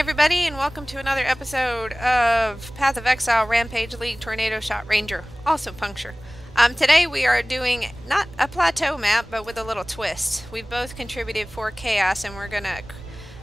everybody, and welcome to another episode of Path of Exile Rampage League Tornado Shot Ranger, also Puncture. Um, today we are doing not a plateau map, but with a little twist. We've both contributed for Chaos, and we're gonna,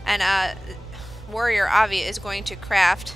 and uh, Warrior Avi is going to craft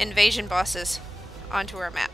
invasion bosses onto our map.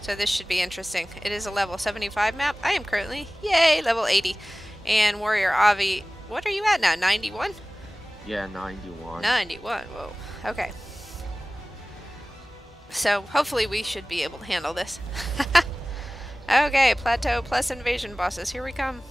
So this should be interesting. It is a level 75 map. I am currently, yay, level 80. And Warrior Avi, what are you at now, 91? Yeah, 91. 91, whoa. Okay. So, hopefully we should be able to handle this. okay, plateau plus invasion bosses. Here we come.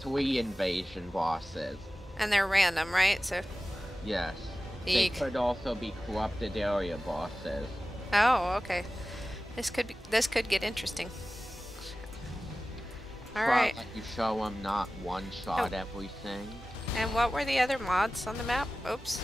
Three invasion bosses. And they're random, right? So, Yes. They could also be corrupted area bosses. oh, okay. This could be, this could get interesting. All right. Let you show them not one shot Oh. everything. And what were the other mods on the map? Oops.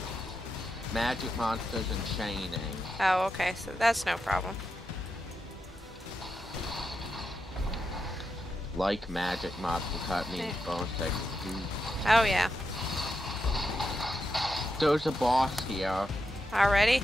Magic monsters and chaining. Oh, okay. So that's no problem. Like magic mobs will cut me Eh. bones like. Oh, yeah. There's a boss here. Already?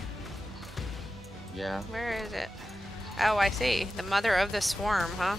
Yeah. Where is it? Oh, I see. The mother of the swarm, huh?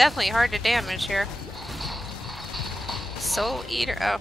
Definitely hard to damage here. Soul Eater. Oh.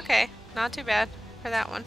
Okay. Not too bad for that one.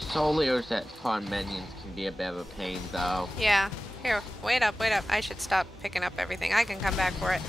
Soul Eaters that spawn minions can be a bit of a pain though. Yeah. Here. Wait up, wait up. I should stop picking up everything. I can come back for it.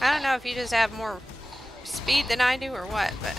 I don't know if you just have more speed than I do or what, but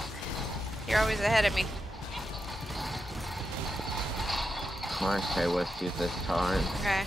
you're always ahead of me. I stay with you this time. Okay.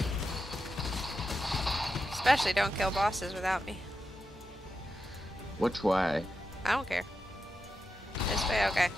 Especially don't kill bosses without me. Which way? I don't care. This way, okay.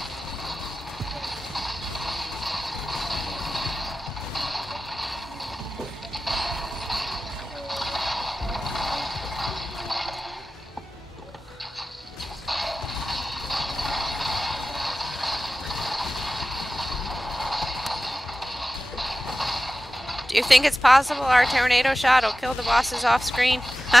Think it's possible our tornado shot will kill the bosses off screen?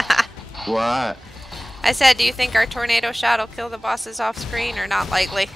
What? I said, do you think our tornado shot will kill the bosses off screen or not likely?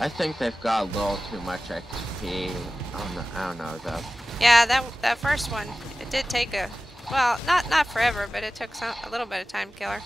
I think they've got a little too much XP. I don't know, I don't know though. Yeah, that that first one, it did take a, well, not not forever, but it took some a little bit of time to kill her.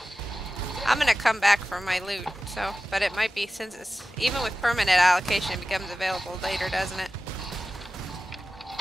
I'm gonna come back for my loot, so, but it might be since it's even with permanent allocation, it becomes available later, doesn't it?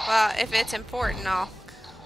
Well, if it's important, I'll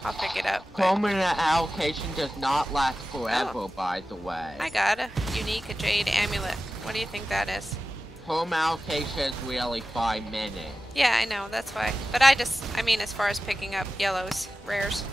I'll pick it up. but Permanent allocation does not last forever, Oh. by the way. I got a unique jade amulet. What do you think that is? Home allocation is really five minutes. Yeah, I know, that's why. But I just, I mean, as far as picking up yellows, rares.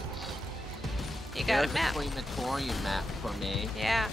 You got There's a map. a crematorium map for me. Yeah.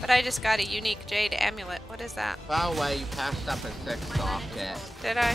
But I just got a unique jade amulet. What is that? By the way, you passed up a six socket. Did I?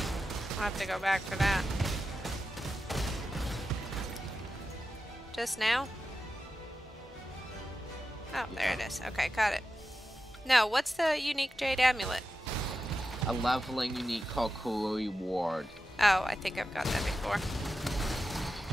I'll have to go back for that. Just now? Oh, there it is. Okay, got it. No, what's the unique jade amulet? A leveling unique called Karui Ward. Oh, I think I've got that before.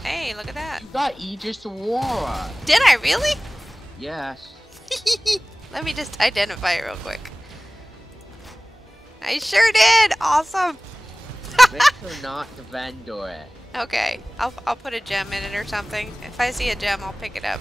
Hey, look at that. You got Aegis Aurora. Did I really? Yes. Let me just identify it real quick. I sure did! Awesome! Victor not the vendor it. Okay, I'll, I'll put a gem in it or something. If I see a gem, I'll pick it up.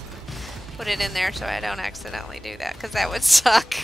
Put it in there so I don't accidentally do that, because that would suck.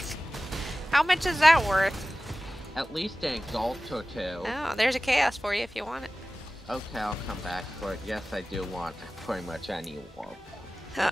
How much is that worth? At least an exalt or two. Oh, there's a chaos for you if you want it. Okay, I'll come back for it. Yes, I do want pretty much any war. Huh.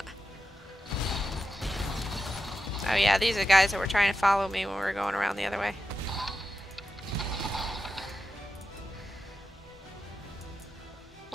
Oh yeah, these are guys that were trying to follow me when we were going around the other way.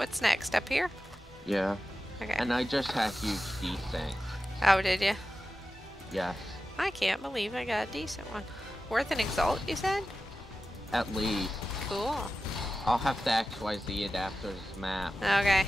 What's next? Up here? Yeah. Okay. And I just had huge desync. Oh, did you? Yes. I can't believe I got a decent one. Worth an exalt, you said? At least. Cool. I'll have to XYZ it after this map. Okay.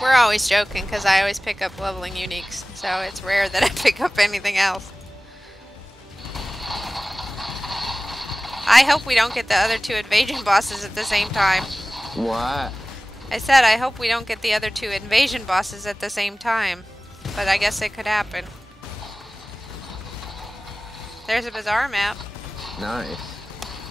We're always joking because I always pick up leveling uniques. So it's rare that I pick up anything else. I hope we don't get the other two invasion bosses at the same time. What? I said I hope we don't get the other two invasion bosses at the same time. But I guess it could happen. There's a bizarre map. Nice.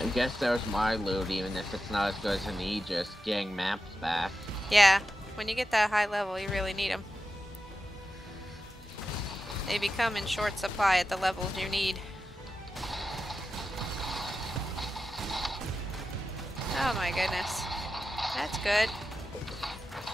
I guess there's my loot, even if it's not as good as an Aegis, getting maps back. Yeah, when you get that high level, you really need them. They become in short supply at the levels you need. Oh my goodness. That's good.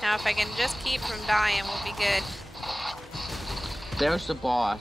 Now if I can just keep from dying, we'll be good. There's the boss.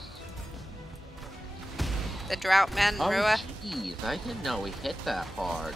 The Drought Man, Oh, Rua. jeez, I didn't know he hit that hard.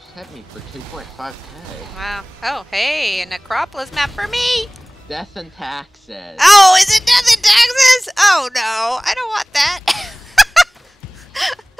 Just hit me for 2.5k. Wow. Oh, hey, a Necropolis map for me! Death and taxes. Oh, is it Death in Texas? Oh no, I don't want that.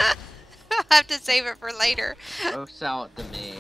I'll have to save it for later. Oh, sell it to me.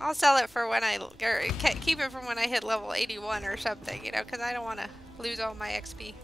I'll sell it for when I or keep it from when I hit level 81 or something, you know, because I don't want to lose all my XP.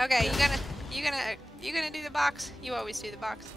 Okay, you gonna you gonna you gonna do the box? You always do the box.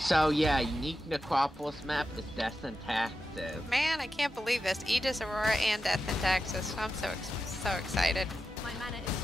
So yeah, unique Necropolis map is Death and taxes. Man, I can't believe this. Aegis, Aurora, and Death in Texas. I'm so ex so excited. My mana is gone.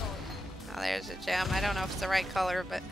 Oh, there's a gem. I don't know if it's the right color, but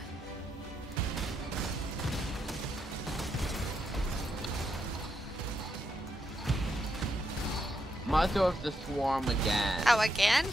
Mother of the Swarm again. oh, again?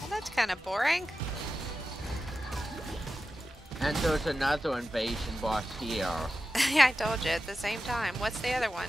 Well, that's kind of boring. And there's another invasion boss here. yeah, I told you at the same time. What's the other one?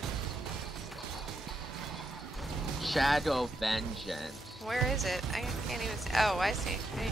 Shadow Vengeance. Where is it? I can't even see. Oh, I see. Hey.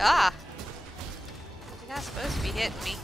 Ah! You're not supposed to be hitting me.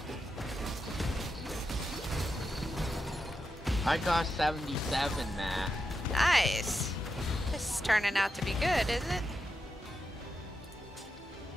I got 77 Matt. Nice. This is turning out to be good, isn't it?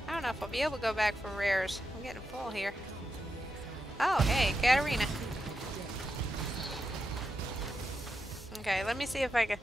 I don't know if I'll be able to go back for rares. I'm getting full here. Oh, hey, Catarina. Okay, let me see if I can...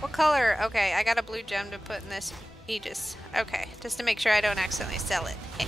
What color? Okay, I got a blue gem to put in this Aegis. Okay, just to make sure I don't accidentally sell it.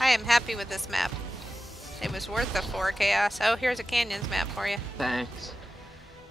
I am happy with this map. It was worth the 4 chaos. Oh, here's a canyons map for you. Thanks.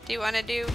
Do you want to do...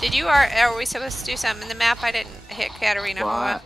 Did you... Are, are we supposed to do something in the map? I didn't hit Catarina. What?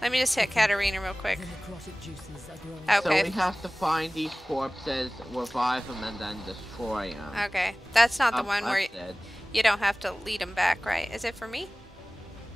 Let me just hit Catarina real quick. The necrotic juices are growing. Okay. So we have to find these corpses, revive them, and then destroy them. Okay. That's not the one where you, Busted. You don't have to lead them back, right? Is it for me?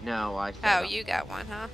No, I Oh, said uh, you got one, huh?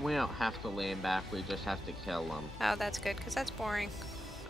we don't have to lead them back. We just have to kill them. Oh, that's good, because that's boring.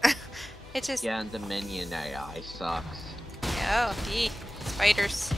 it's just... Yeah, and the minion AI sucks. Oh, yee. Spiders.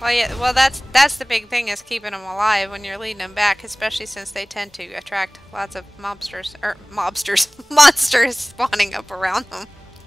Well, yeah. Well, that's that's the big thing is keeping them alive when you're leading them back, especially since they tend to attract lots of mobsters or mobsters, monsters spawning up around them.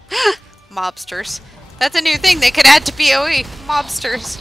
mobsters. That's a new thing they could add to PoE. Mobsters.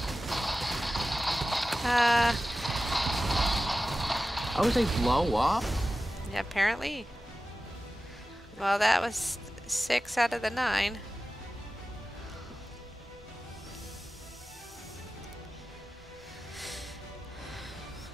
Uh, Oh, they blow up? yeah, apparently. Well, that was six out of the nine.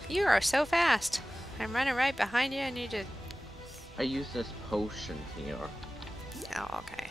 You are so fast. I'm running right behind you I need to... I use this potion here. Oh, okay.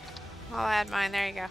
I'll add mine. There you go.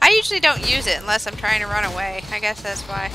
I usually don't use it unless I'm trying to run away. I guess that's why.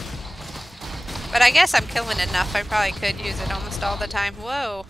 But I guess I'm killing enough. I probably could use it almost all the time. Whoa.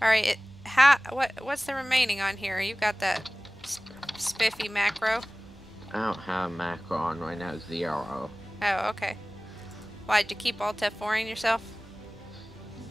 Alright, it, how, what, what's the remaining on here? You've got that spiffy macro. I don't have a macro on right now, zero. Oh, okay. Why'd you keep alt F4ing yourself?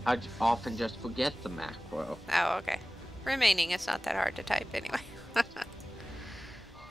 I often just forget the macro. Oh, okay. Remaining, it's not that hard to type anyway.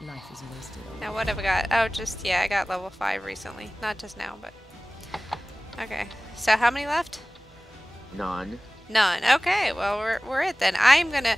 Life is wasted Now what have I got? Oh, just, yeah, I got level 5 recently. Not just now, but... Okay. So how many left? None. None. Okay, well, we're, we're it then. I'm gonna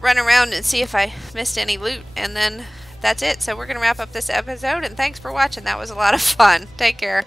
run around and see if I missed any loot, and then that's it. So we're gonna wrap up this episode, and thanks for watching. That was a lot of fun. Take care.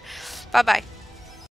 Bye-bye.